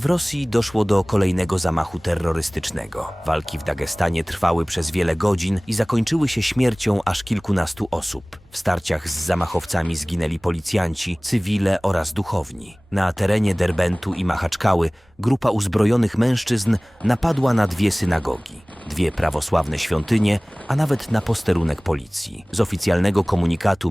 W Rosji doszło do kolejnego zamachu terrorystycznego. Walki w Dagestanie trwały przez wiele godzin i zakończyły się śmiercią aż kilkunastu osób. W starciach z zamachowcami zginęli policjanci, cywile oraz duchowni. Na terenie Derbentu i Machaczkały grupa uzbrojonych mężczyzn napadła na dwie synagogi, dwie prawosławne świątynie, a nawet na posterunek policji. Z oficjalnego komunikatu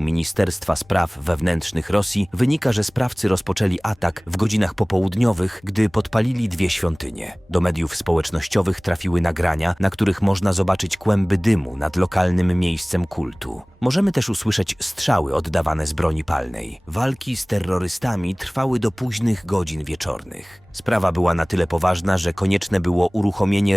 Ministerstwa Spraw Wewnętrznych Rosji wynika, że sprawcy rozpoczęli atak w godzinach popołudniowych, gdy podpalili dwie świątynie. Do mediów społecznościowych trafiły nagrania, na których można zobaczyć kłęby dymu nad lokalnym miejscem kultu. Możemy też usłyszeć strzały oddawane z broni palnej. Walki z terrorystami trwały do późnych godzin wieczornych. Sprawa była na tyle poważna, że konieczne było uruchomienie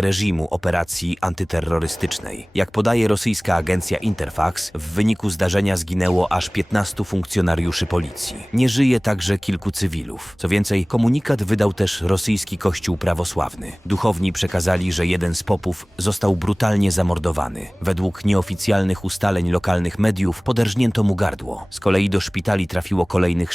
reżimu operacji antyterrorystycznej. Jak podaje rosyjska agencja Interfax, w wyniku zdarzenia zginęło aż 15 funkcjonariuszy policji. Nie żyje także kilku cywilów. Co więcej, komunikat wydał też rosyjski kościół prawosławny. Duchowni przekazali, że jeden z popów został brutalnie zamordowany. Według nieoficjalnych ustaleń lokalnych mediów poderżnięto mu gardło. Z kolei do szpitali trafiło kolejnych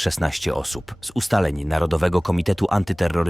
16 osób. Z ustaleń Narodowego Komitetu Antyterrorystycznego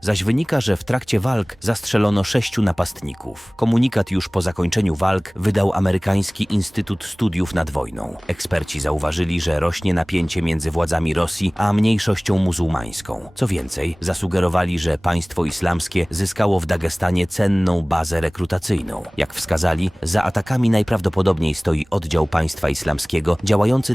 zaś wynika, że w trakcie walk zastrzelono sześciu napastników. Komunikat już po zakończeniu walk wydał amerykański Instytut Studiów nad Wojną. Eksperci zauważyli, że rośnie napięcie między władzami Rosji a mniejszością muzułmańską. Co więcej, zasugerowali, że państwo islamskie zyskało w Dagestanie cenną bazę rekrutacyjną. Jak wskazali, za atakami najprawdopodobniej stoi oddział państwa islamskiego działający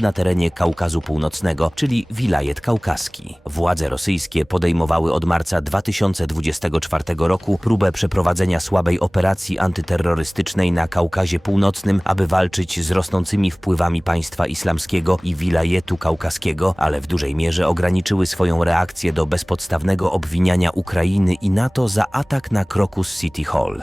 na terenie Kaukazu Północnego, czyli wilajet kaukaski. Władze rosyjskie podejmowały od marca 2024 roku próbę przeprowadzenia słabej operacji antyterrorystycznej na Kaukazie Północnym, aby walczyć z rosnącymi wpływami państwa islamskiego i wilajetu kaukaskiego, ale w dużej mierze ograniczyły swoją reakcję do bezpodstawnego obwiniania Ukrainy i NATO za atak na Crocus City Hall.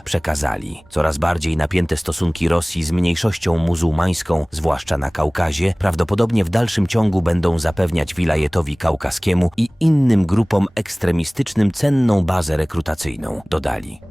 Przekazali. Coraz bardziej napięte stosunki Rosji z mniejszością muzułmańską, zwłaszcza na Kaukazie, prawdopodobnie w dalszym ciągu będą zapewniać wilajetowi kaukaskiemu i innym grupom ekstremistycznym cenną bazę rekrutacyjną, dodali.